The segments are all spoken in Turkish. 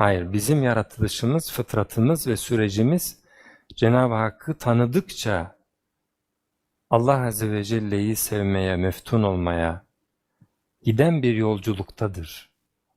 Hayır, bizim yaratılışımız, fıtratımız ve sürecimiz Cenab-ı Hakk'ı tanıdıkça Allah Azze ve Celle'yi sevmeye, meftun olmaya giden bir yolculuktadır.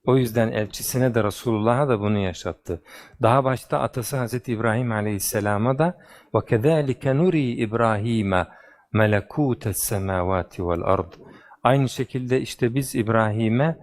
O yüzden elçisine de Resulullah'a da bunu yaşattı. Daha başta atası Hazreti İbrahim Aleyhisselam'a da وَكَذَٰلِكَ نُرِي İbrahim'e مَلَكُوتَ السَّمَاوَاتِ وَالْأَرْضِ Aynı şekilde işte biz İbrahim'e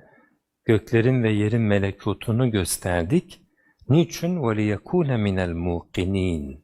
göklerin ve yerin melekutunu gösterdik. Niçin? وَلِيَكُونَ مِنَ الْمُوقِنِينَ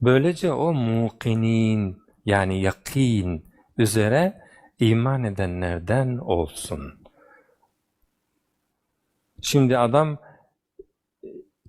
Böylece o mukinin yani yakin üzere iman edenlerden olsun. Şimdi adam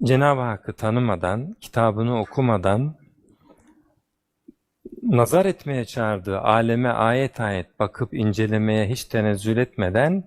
Cenab-ı Hakk'ı tanımadan, kitabını okumadan, nazar etmeye çağırdığı aleme ayet ayet bakıp incelemeye hiç tenezzül etmeden,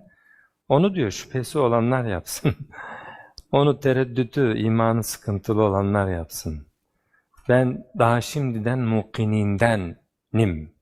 onu diyor şüphesi olanlar yapsın. onu tereddütü, imanı sıkıntılı olanlar yapsın. Ben daha şimdiden mukinindenim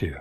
diyor.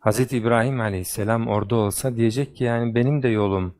Hz. İbrahim aleyhisselam orada olsa diyecek ki yani benim de yolum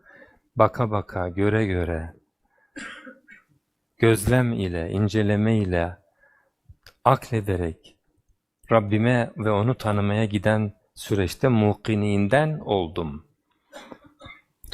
baka baka, göre göre, gözlem ile, inceleme ile, aklederek Rabbime ve onu tanımaya giden süreçte mukininden oldum.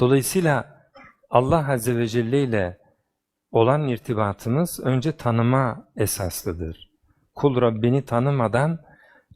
Dolayısıyla Allah Azze ve Celle ile olan irtibatımız önce tanıma esaslıdır. Kul Rabbini tanımadan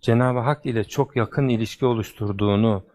Cenab-ı Hak ile çok yakın ilişki oluşturduğunu,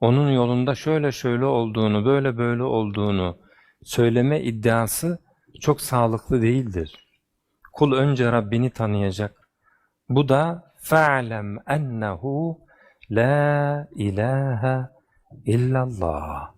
onun yolunda şöyle şöyle olduğunu, böyle böyle olduğunu söyleme iddiası çok sağlıklı değildir. Kul önce Rabbini tanıyacak. Bu da فَعْلَمْ اَنَّهُ La ilahe illallah.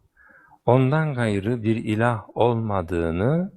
Ondan gayrı bir ilah olmadığını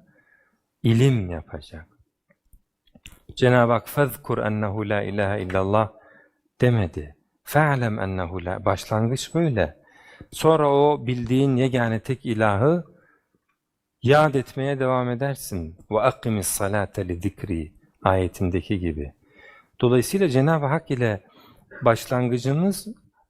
ilim yapacak. Cenab-ı Hak fezkur ennehu la ilahe illallah demedi. Fe'lem ennehu la. Başlangıç böyle. Sonra o bildiğin yegane tek ilahı yad etmeye devam edersin. Ve akimis salate li zikri ayetindeki gibi. Dolayısıyla Cenab-ı Hak ile başlangıcımız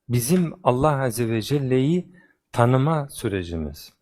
bizim Allah Azze ve Celle'yi tanıma sürecimiz.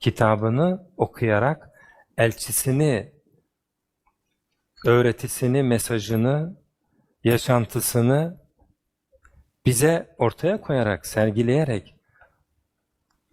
Kitabını okuyarak elçisini, öğretisini, mesajını, yaşantısını bize ortaya koyarak, sergileyerek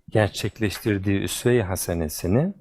gerçekleştirdiği üsve-i hasenesini,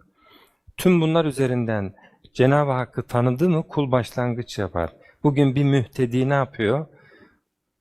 tüm bunlar üzerinden Cenab-ı Hakk'ı tanıdı mı kul başlangıç yapar. Bugün bir mühtedi ne yapıyor?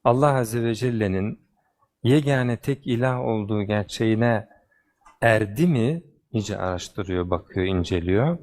Allah Azze ve Celle'nin yegane tek ilah olduğu gerçeğine erdi mi? iyice araştırıyor, bakıyor, inceliyor.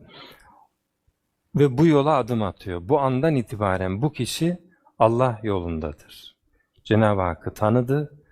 Ve bu yola adım atıyor. Bu andan itibaren bu kişi Allah yolundadır. Cenab-ı Hakk'ı tanıdı,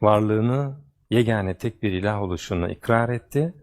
varlığını, yegane tek bir ilah oluşunu ikrar etti,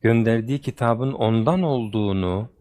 gönderdiği kitabın ondan olduğunu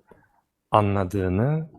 anladığını,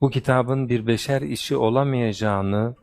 bu kitabın bir beşer işi olamayacağını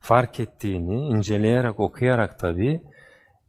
fark ettiğini, inceleyerek, okuyarak tabii,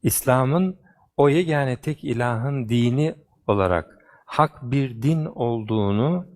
İslam'ın o yegane tek ilahın dini olarak hak bir din olduğunu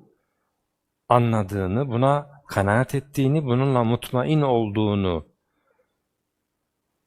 anladığını, buna kanaat ettiğini, bununla mutmain olduğunu,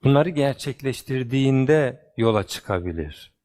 bunları gerçekleştirdiğinde yola çıkabilir.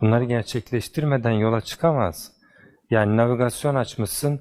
Bunları gerçekleştirmeden yola çıkamaz. Yani navigasyon açmışsın,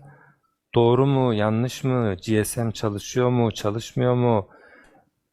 doğru mu, yanlış mı, GSM çalışıyor mu, çalışmıyor mu?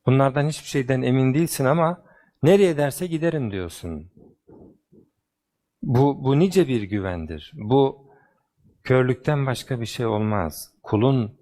Bunlardan hiçbir şeyden emin değilsin ama nereye derse giderim diyorsun. Bu, bu nice bir güvendir. Bu körlükten başka bir şey olmaz. Kulun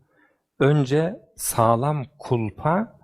önce sağlam kulpa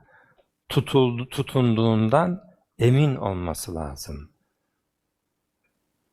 tutuldu, tutunduğundan emin olması lazım.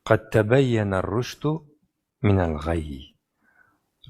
قَدْ تَبَيَّنَ الرُّشْدُ مِنَ الْغَيِّ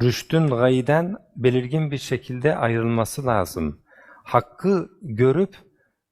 Rüştün gayden belirgin bir şekilde ayrılması lazım. Hakkı görüp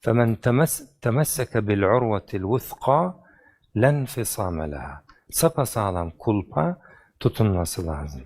فَمَنْ تَمَسَّكَ بِالْعُرْوَةِ الْوُثْقَى لَنْ فِصَامَ لَهَا Sapasağlam kulpa tutunması lazım.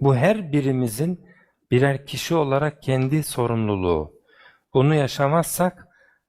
Bu her birimizin birer kişi olarak kendi sorumluluğu. Bunu yaşamazsak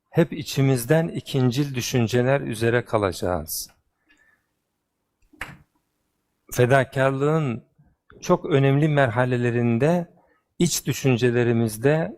hep içimizden ikincil düşünceler üzere kalacağız. Fedakarlığın çok önemli merhalelerinde iç düşüncelerimizde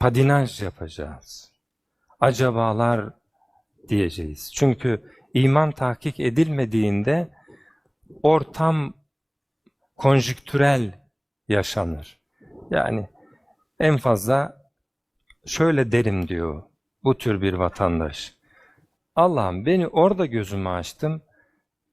padinaj yapacağız. Acabalar diyeceğiz. Çünkü iman tahkik edilmediğinde ortam konjüktürel yaşanır. Yani en fazla şöyle derim diyor bu tür bir vatandaş. Allah'ım beni orada gözümü açtım.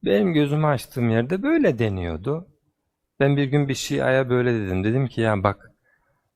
Benim gözümü açtığım yerde böyle deniyordu. Ben bir gün bir Şia'ya böyle dedim. Dedim ki ya bak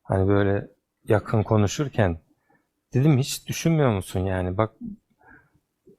hani böyle yakın konuşurken dedim hiç düşünmüyor musun yani bak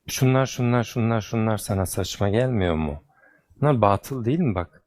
şunlar şunlar şunlar şunlar sana saçma gelmiyor mu? Bunlar batıl değil mi bak?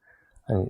Hani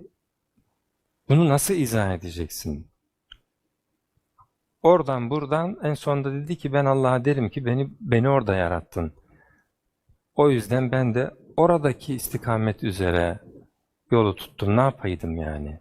bunu nasıl izah edeceksin? Oradan buradan en sonunda dedi ki ben Allah'a derim ki beni beni orada yarattın. O yüzden ben de oradaki istikamet üzere yolu tuttum. Ne yapaydım yani?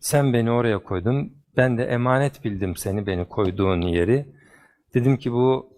Sen beni oraya koydun. Ben de emanet bildim seni beni koyduğun yeri. Dedim ki bu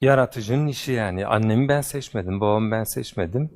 yaratıcının işi yani. Annemi ben seçmedim, babamı ben seçmedim.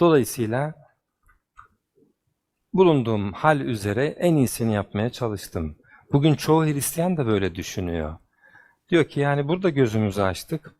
Dolayısıyla bulunduğum hal üzere en iyisini yapmaya çalıştım. Bugün çoğu Hristiyan da böyle düşünüyor. Diyor ki yani burada gözümüzü açtık.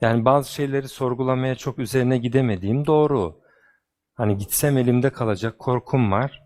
Yani bazı şeyleri sorgulamaya çok üzerine gidemediğim doğru. Hani gitsem elimde kalacak korkum var.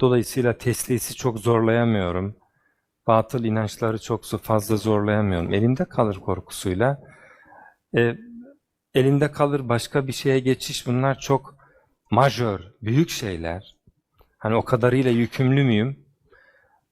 Dolayısıyla teslisi çok zorlayamıyorum. Batıl inançları çok fazla zorlayamıyorum. Elimde kalır korkusuyla. E, elimde kalır başka bir şeye geçiş bunlar çok majör, büyük şeyler. Hani o kadarıyla yükümlü müyüm?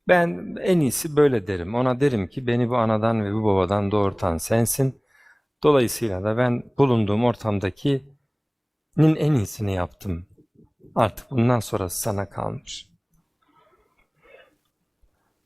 Ben en iyisi böyle derim. Ona derim ki beni bu anadan ve bu babadan doğurtan sensin. Dolayısıyla da ben bulunduğum ortamdaki nin en iyisini yaptım. Artık bundan sonrası sana kalmış.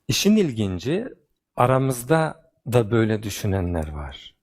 İşin ilginci aramızda da böyle düşünenler var.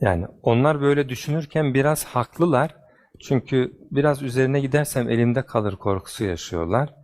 Yani onlar böyle düşünürken biraz haklılar. Çünkü biraz üzerine gidersem elimde kalır korkusu yaşıyorlar.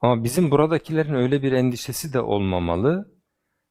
Ama bizim buradakilerin öyle bir endişesi de olmamalı.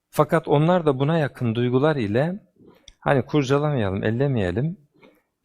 Fakat onlar da buna yakın duygular ile hani kurcalamayalım, ellemeyelim.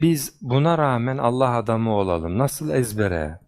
Biz buna rağmen Allah adamı olalım. Nasıl ezbere?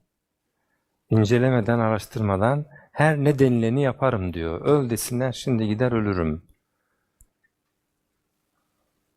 İncelemeden, araştırmadan her ne denileni yaparım diyor. Öl desinler şimdi gider ölürüm.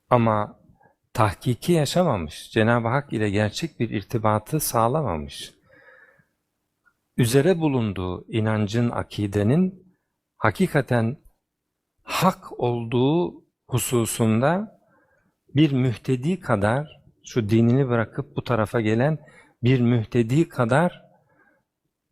Ama tahkiki yaşamamış. Cenab-ı Hak ile gerçek bir irtibatı sağlamamış. Üzere bulunduğu inancın, akidenin hakikaten hak olduğu hususunda bir mühtedi kadar şu dinini bırakıp bu tarafa gelen bir mühtedi kadar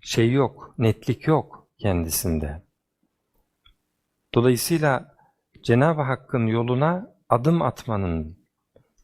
şey yok, netlik yok kendisinde. Dolayısıyla Cenab-ı Hakk'ın yoluna adım atmanın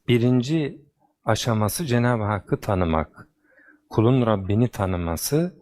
birinci aşaması Cenab-ı Hakk'ı tanımak. Kulun Rabbini tanıması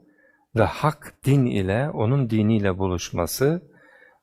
ve hak din ile, onun diniyle buluşması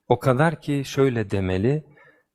o kadar ki şöyle demeli,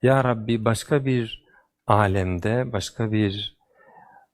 Ya Rabbi başka bir alemde, başka bir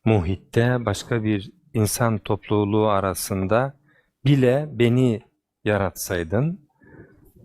muhitte, başka bir insan topluluğu arasında bile beni yaratsaydın,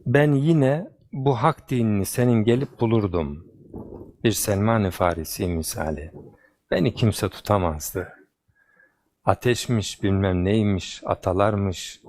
ben yine bu hak dinini senin gelip bulurdum. Bir Selman-ı Farisi misali. Beni kimse tutamazdı. Ateşmiş, bilmem neymiş, atalarmış,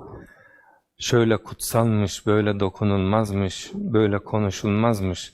şöyle kutsalmış, böyle dokunulmazmış, böyle konuşulmazmış.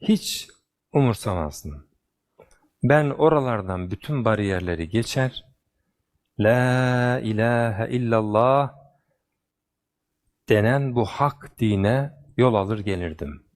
Hiç umursamazdım. Ben oralardan bütün bariyerleri geçer, La ilahe illallah denen bu hak dine yol alır gelirdim.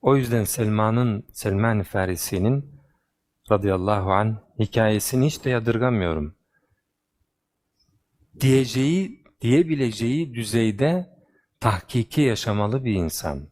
O yüzden Selman'ın, Selman-ı Farisi'nin radıyallahu an hikayesini hiç de yadırgamıyorum. Diyeceği, diyebileceği düzeyde tahkiki yaşamalı bir insan.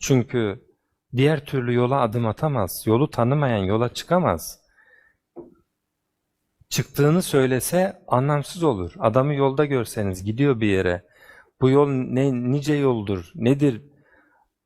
Çünkü diğer türlü yola adım atamaz, yolu tanımayan yola çıkamaz. Çıktığını söylese anlamsız olur. Adamı yolda görseniz gidiyor bir yere. Bu yol ne nice yoldur, nedir?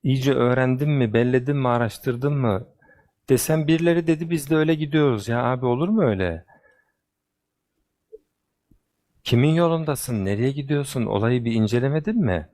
İyice öğrendin mi, belledin mi, araştırdın mı? Desem birileri dedi biz de öyle gidiyoruz. Ya abi olur mu öyle? Kimin yolundasın, nereye gidiyorsun, olayı bir incelemedin mi?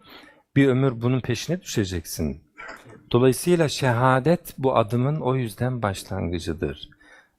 Bir ömür bunun peşine düşeceksin. Dolayısıyla şehadet bu adımın o yüzden başlangıcıdır.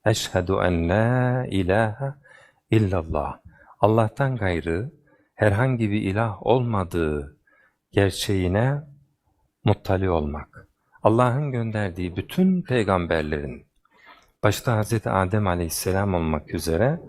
Eşhedü en la ilahe illallah. Allah'tan gayrı herhangi bir ilah olmadığı gerçeğine muttali olmak. Allah'ın gönderdiği bütün peygamberlerin, başta Hz. Adem aleyhisselam olmak üzere,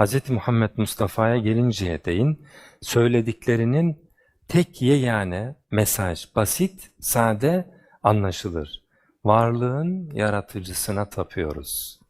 Hz. Muhammed Mustafa'ya gelinceye değin, söylediklerinin tek yegane mesaj, basit, sade, anlaşılır. Varlığın yaratıcısına tapıyoruz.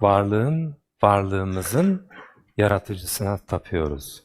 Varlığın, varlığımızın yaratıcısına tapıyoruz.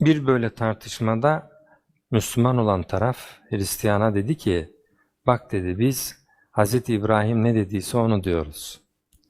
Bir böyle tartışmada Müslüman olan taraf Hristiyana dedi ki, bak dedi biz Hz. İbrahim ne dediyse onu diyoruz.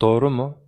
Doğru mu?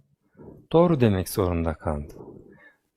Doğru demek zorunda kaldı.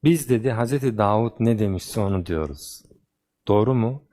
Biz dedi Hz. Davud ne demişse onu diyoruz. Doğru mu?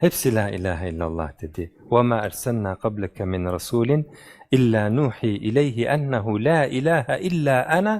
Hepsi la ilahe illallah dedi. وَمَا أَرْسَلْنَا قَبْلَكَ مِنْ رَسُولٍ إِلَّا نُوحِي إِلَيْهِ أَنَّهُ لَا إِلَٰهَ إِلَّا أَنَا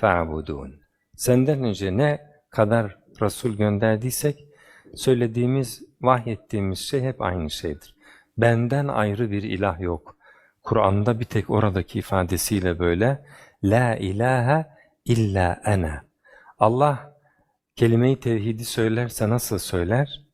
فَاعْبُدُونَ Senden önce ne kadar Resul gönderdiysek, söylediğimiz, vahyettiğimiz şey hep aynı şeydir. Benden ayrı bir ilah yok. Kur'an'da bir tek oradaki ifadesiyle böyle, La ilahe illa ana. Allah kelime-i tevhidi söylerse nasıl söyler?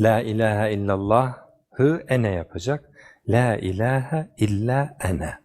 La ilahe illallah hı ene yapacak. La ilahe illa ana.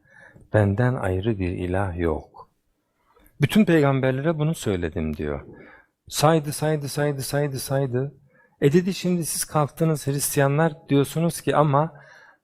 Benden ayrı bir ilah yok. Bütün peygamberlere bunu söyledim diyor. Saydı saydı saydı saydı saydı. E dedi şimdi siz kalktınız Hristiyanlar diyorsunuz ki ama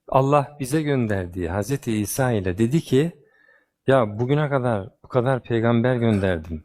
Allah bize gönderdiği Hz. İsa ile dedi ki ya bugüne kadar bu kadar peygamber gönderdim.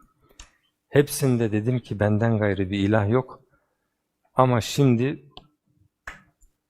Hepsinde dedim ki benden gayrı bir ilah yok. Ama şimdi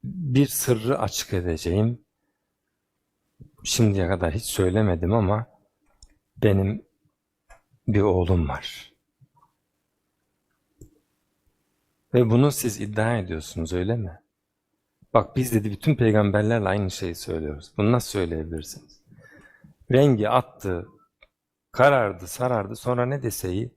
bir sırrı açık edeceğim. Şimdiye kadar hiç söylemedim ama benim bir oğlum var. Ve bunu siz iddia ediyorsunuz öyle mi? Bak biz dedi bütün peygamberlerle aynı şeyi söylüyoruz. Bunu nasıl söyleyebilirsiniz? Rengi attı, karardı, sarardı. Sonra ne deseyi?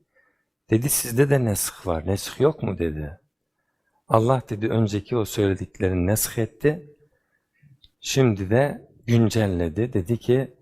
Dedi sizde de nesk var. Nesk yok mu dedi. Allah dedi önceki o söylediklerini nesk etti. Şimdi de güncelledi. Dedi ki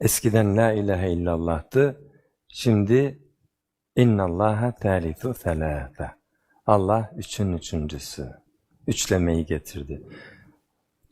eskiden la ilahe illallah'tı. Şimdi innallaha thalithu thelâfe. Allah üçün üçüncüsü. Üçlemeyi getirdi.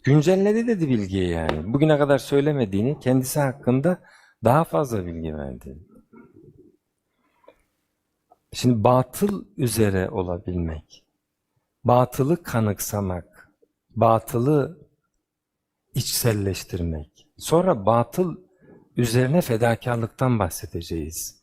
Güncelledi dedi bilgiyi yani. Bugüne kadar söylemediğini kendisi hakkında daha fazla bilgi verdi. Şimdi batıl üzere olabilmek, batılı kanıksamak, batılı içselleştirmek, sonra batıl üzerine fedakarlıktan bahsedeceğiz,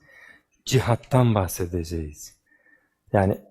cihattan bahsedeceğiz. Yani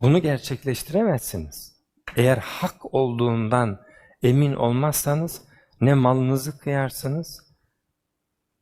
bunu gerçekleştiremezsiniz. Eğer hak olduğundan emin olmazsanız ne malınızı kıyarsınız,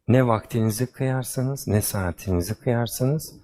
ne vaktinizi kıyarsınız, ne saatinizi kıyarsınız,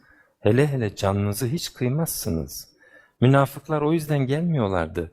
hele hele canınızı hiç kıymazsınız. Münafıklar o yüzden gelmiyorlardı.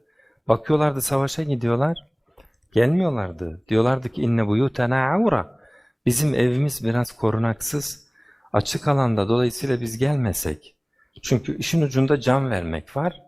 Bakıyorlardı savaşa gidiyorlar, gelmiyorlardı. Diyorlardı ki inne buyutena avra. Bizim evimiz biraz korunaksız, açık alanda dolayısıyla biz gelmesek. Çünkü işin ucunda can vermek var.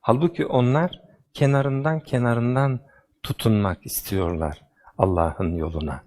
Halbuki onlar kenarından kenarından tutunmak istiyorlar Allah'ın yoluna.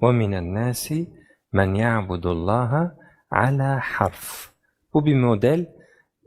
وَمِنَ النَّاسِ مَنْ يَعْبُدُ اللّٰهَ عَلَى harf. Bu bir model.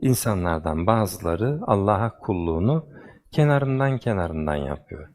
İnsanlardan bazıları Allah'a kulluğunu kenarından kenarından yapıyor.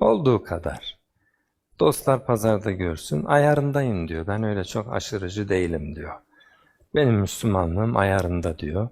Olduğu kadar. Dostlar pazarda görsün, ayarındayım diyor. Ben öyle çok aşırıcı değilim diyor. Benim Müslümanlığım ayarında diyor.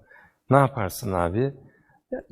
Ne yaparsın abi?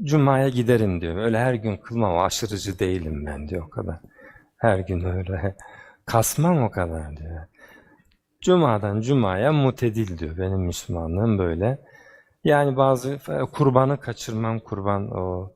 Cuma'ya giderim diyor. Öyle her gün kılmam, aşırıcı değilim ben diyor o kadar. Her gün öyle kasmam o kadar diyor. Cuma'dan Cuma'ya mutedil diyor. Benim Müslümanlığım böyle. Yani bazı kurbanı kaçırmam, kurban o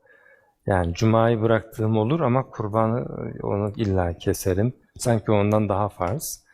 yani Cuma'yı bıraktığım olur ama kurbanı onu illa keserim. Sanki ondan daha farz.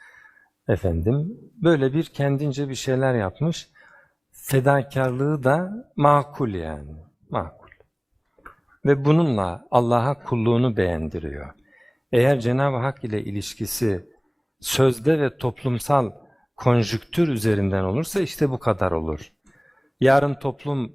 Efendim böyle bir kendince bir şeyler yapmış. Fedakarlığı da makul yani. Makul. Ve bununla Allah'a kulluğunu beğendiriyor. Eğer Cenab-ı Hak ile ilişkisi sözde ve toplumsal konjüktür üzerinden olursa işte bu kadar olur. Yarın toplum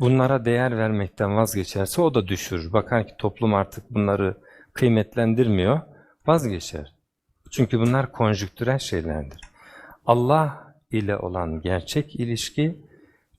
bunlara değer vermekten vazgeçerse o da düşürür. Bakar ki toplum artık bunları kıymetlendirmiyor, vazgeçer. Çünkü bunlar konjüktürel şeylerdir. Allah ile olan gerçek ilişki,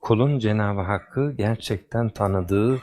kulun Cenab-ı Hakk'ı gerçekten tanıdığı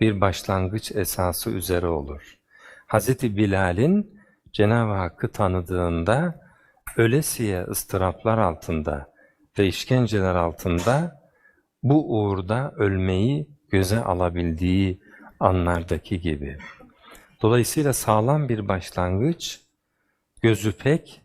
bir başlangıç esası üzere olur. Hazreti Bilal'in Cenab-ı Hakk'ı tanıdığında ölesiye ıstıraplar altında ve işkenceler altında bu uğurda ölmeyi göze alabildiği anlardaki gibi. Dolayısıyla sağlam bir başlangıç, gözü pek,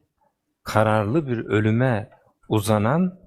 kararlı bir ölüme uzanan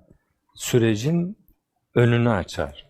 sürecin önünü açar.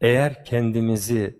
Eğer kendimizi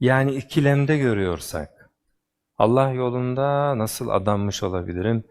yani ikilemde görüyorsak, Allah yolunda nasıl adanmış olabilirim,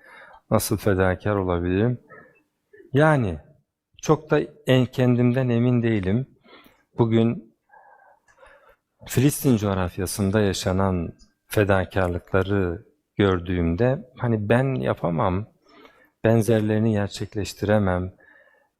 nasıl fedakar olabilirim? Yani çok da en kendimden emin değilim. Bugün Filistin coğrafyasında yaşanan fedakarlıkları gördüğümde hani ben yapamam, benzerlerini gerçekleştiremem.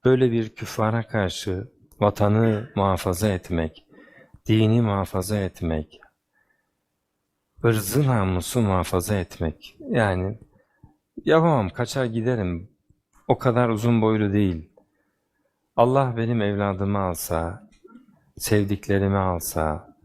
Böyle bir küffara karşı vatanı muhafaza etmek, dini muhafaza etmek, ırzı namusu muhafaza etmek. Yani yapamam, kaçar giderim. O kadar uzun boylu değil. Allah benim evladımı alsa, sevdiklerimi alsa,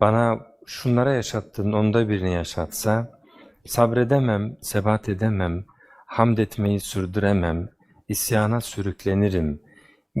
bana şunlara yaşattığın onda birini yaşatsa, sabredemem, sebat edemem, hamd etmeyi sürdüremem, isyana sürüklenirim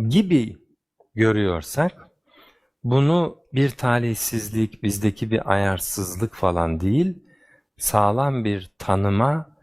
gibi görüyorsak, bunu bir talihsizlik, bizdeki bir ayarsızlık falan değil, sağlam bir tanıma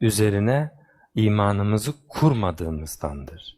üzerine imanımızı kurmadığımızdandır.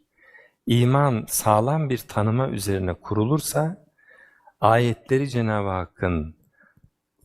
İman sağlam bir tanıma üzerine kurulursa, ayetleri Cenab-ı Hakk'ın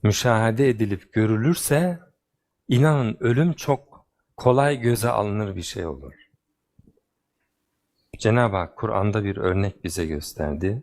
müşahede edilip görülürse, inanın ölüm çok kolay göze alınır bir şey olur. Cenab-ı Hak Kur'an'da bir örnek bize gösterdi.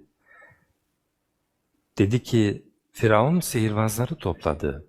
Dedi ki, Firavun sihirbazları topladı.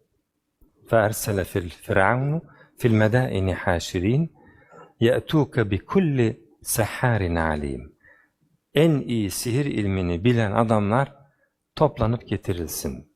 فَاَرْسَلَ فِي الْفِرْعَوْنُ فِي الْمَدَائِنِ حَاشِرِينَ يَأْتُوكَ بِكُلِّ سَحَّارٍ عَلِيمٍ En iyi sihir ilmini bilen adamlar toplanıp getirilsin.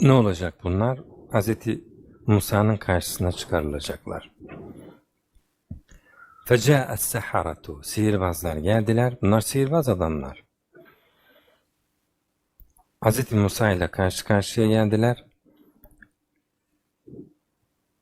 Ne olacak bunlar? Hz. Musa'nın karşısına çıkarılacaklar. فَجَاءَ السَّحَرَةُ Sihirbazlar geldiler. Bunlar sihirbaz adamlar. Hz. Musa ile karşı karşıya geldiler.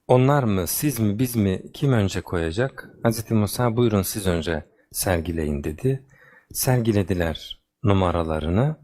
Onlar mı, siz mi, biz mi, kim önce koyacak? Hz. Musa buyurun siz önce sergileyin dedi. Sergilediler numaralarını.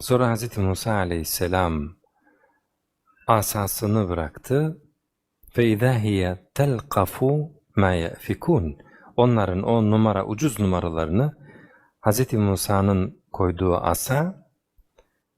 Sonra Hz. Musa aleyhisselam asasını bıraktı. فَاِذَا هِيَ تَلْقَفُ مَا يَأْفِكُونَ Onların o numara, ucuz numaralarını Hz. Musa'nın koyduğu asa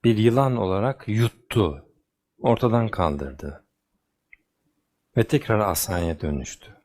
bir yılan olarak yuttu. Ortadan kaldırdı. Ve tekrar asaya dönüştü.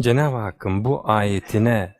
Cenab-ı Hakk'ın bu ayetine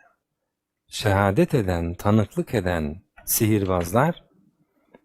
şehadet eden, tanıklık eden sihirbazlar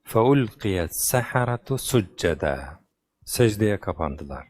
فَاُلْقِيَتْ سَحَرَةُ سُجَّدًا Secdeye kapandılar.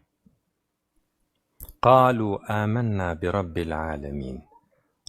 قَالُوا آمَنَّا بِرَبِّ الْعَالَمِينَ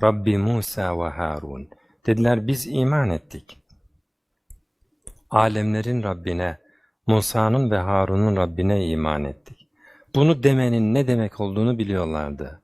Rabbi Musa ve Harun. Dediler biz iman ettik. Alemlerin Rabbine, Musa'nın ve Harun'un Rabbine iman ettik. Bunu demenin ne demek olduğunu biliyorlardı.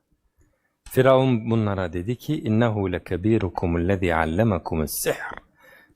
Firavun bunlara dedi ki innehu lekebirukumul-lezî allemakumus-sihr.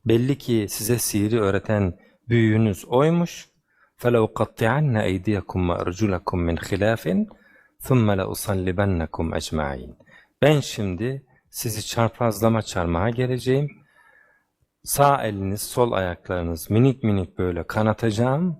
Belli ki size sihri öğreten büyüğünüz oymuş. فَلَوْقَطِّعَنَّ اَيْدِيَكُمْ وَاَرْجُلَكُمْ مِنْ خِلَافٍ ثُمَّ لَاُصَلِّبَنَّكُمْ اَجْمَعِينَ Ben şimdi sizi çarpazlama çarmıha geleceğim. Sağ eliniz, sol ayaklarınız minik minik böyle kanatacağım.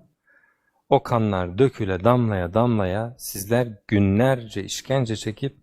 O kanlar döküle damlaya damlaya sizler günlerce işkence çekip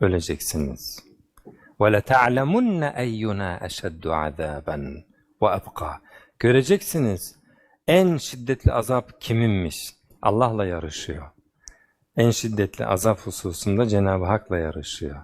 öleceksiniz. وَلَتَعْلَمُنَّ اَيُّنَا اَشَدُّ عَذَابًا وَأَبْقَى Göreceksiniz en şiddetli azap kiminmiş? Allah'la yarışıyor. En şiddetli azap hususunda Cenab-ı Hak'la yarışıyor.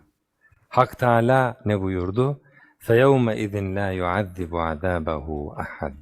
Hak Teala ne buyurdu? فَيَوْمَ اِذٍ لَا يُعَذِّبُ عَذَابَهُ أَحَدٍ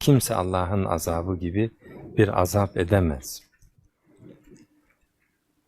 Kimse Allah'ın azabı gibi bir azap edemez.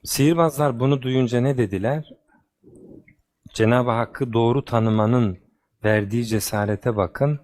Sihirbazlar bunu duyunca ne dediler? Cenab-ı Hakk'ı doğru tanımanın verdiği cesarete bakın.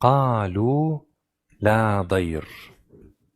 قَالُوا la dayır.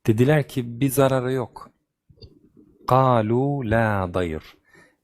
Dediler ki bir zararı yok. قَالُوا لَا ضَيْرٍ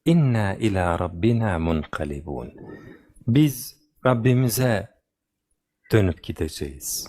İnna ila rabbina munqalibun. Biz Rabbimize dönüp gideceğiz.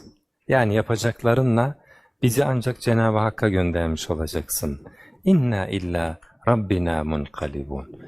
Yani yapacaklarınla bizi ancak Cenab-ı Hakk'a göndermiş olacaksın. İnna illa Rabbina munqalibun.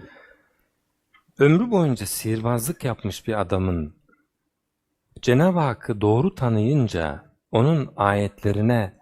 Ömrü boyunca sihirbazlık yapmış bir adamın Cenab-ı Hakk'ı doğru tanıyınca, onun ayetlerine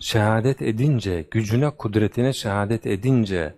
şehadet edince, gücüne, kudretine şehadet edince,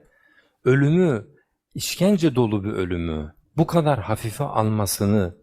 ölümü işkence dolu bir ölümü bu kadar hafife almasını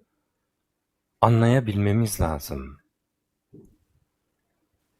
anlayabilmemiz lazım.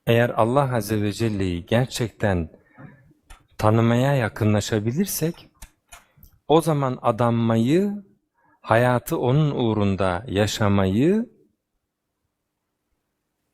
Eğer Allah Azze ve Celle'yi gerçekten tanımaya yakınlaşabilirsek, o zaman adanmayı, hayatı onun uğrunda yaşamayı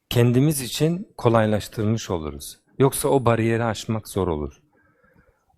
kendimiz için kolaylaştırmış oluruz. Yoksa o bariyeri aşmak zor olur.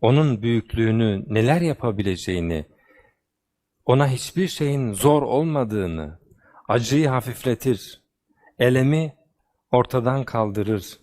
Onun büyüklüğünü, neler yapabileceğini, ona hiçbir şeyin zor olmadığını, acıyı hafifletir, elemi ortadan kaldırır,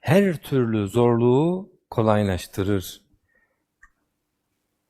her türlü zorluğu kolaylaştırır.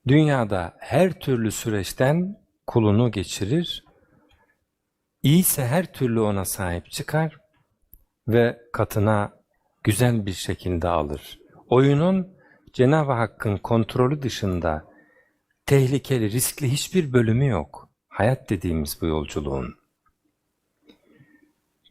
Dünyada her türlü süreçten kulunu geçirir, iyiyse her türlü ona sahip çıkar ve katına güzel bir şekilde alır. Oyunun Cenab-ı Hakk'ın kontrolü dışında tehlikeli, riskli hiçbir bölümü yok. Hayat dediğimiz bu yolculuğun.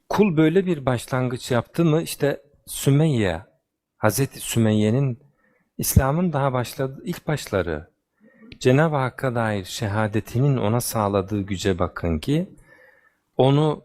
Kul böyle bir başlangıç yaptı mı işte Sümeyye, Hazreti Sümeyye'nin İslam'ın daha başladığı ilk başları Cenab-ı Hakk'a dair şehadetinin ona sağladığı güce bakın ki onu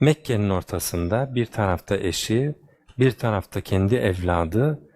Mekke'nin ortasında bir tarafta eşi, bir tarafta kendi evladı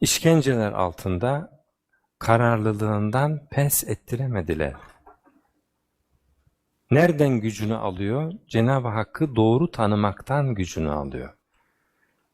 işkenceler altında kararlılığından pes ettiremediler. Nereden gücünü alıyor? Cenab-ı Hakk'ı doğru tanımaktan gücünü alıyor.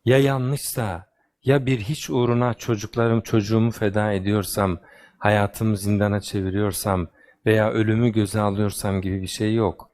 Ya yanlışsa, ya bir hiç uğruna çocuklarım, çocuğumu feda ediyorsam, hayatımı zindana çeviriyorsam veya ölümü göze alıyorsam gibi bir şey yok.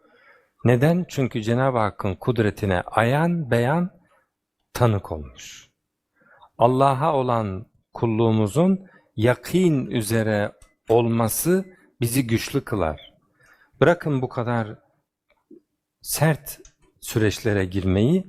Neden? Çünkü Cenab-ı Hakk'ın kudretine ayan beyan tanık olmuş. Allah'a olan kulluğumuzun yakin üzere olması bizi güçlü kılar. Bırakın bu kadar sert süreçlere girmeyi,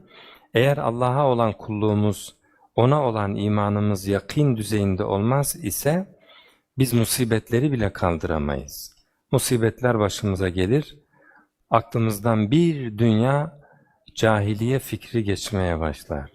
eğer Allah'a olan kulluğumuz, ona olan imanımız yakin düzeyinde olmaz ise biz musibetleri bile kaldıramayız. Musibetler başımıza gelir, aklımızdan bir dünya cahiliye fikri geçmeye başlar.